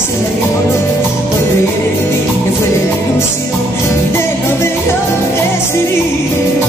hacer el volver en mí que fue la ilusión y de no verlo escribir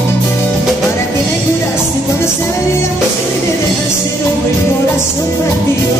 para que me curaste cuando se veía y me dejaste el corazón partido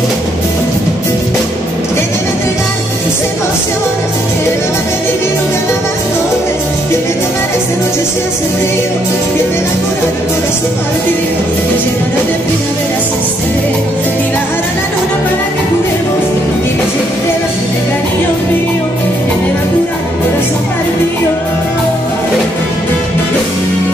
que te va a entregar tus emociones que me va a pedir una lavadora que me tomará esta noche si hace frío que me va a curar el corazón partido que llenará de primavera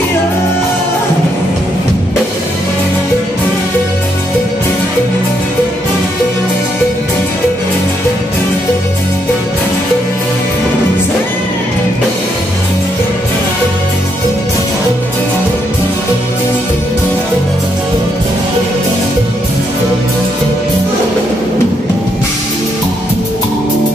Yeah.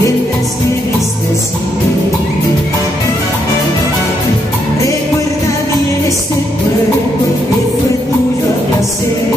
Mientras quieres, te estoy recuerdando este cuerpo que fue tuyo a placer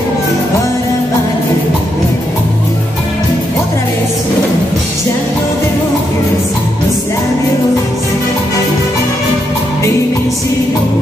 para amar. Otra vez, llanto de bofes los labios y me enseñó.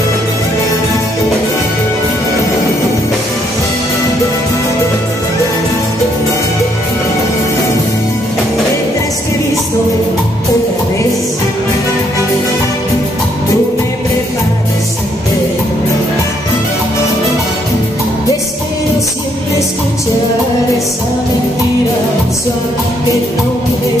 standing feet outside, it don't behave,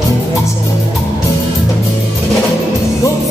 don't outside. Don't.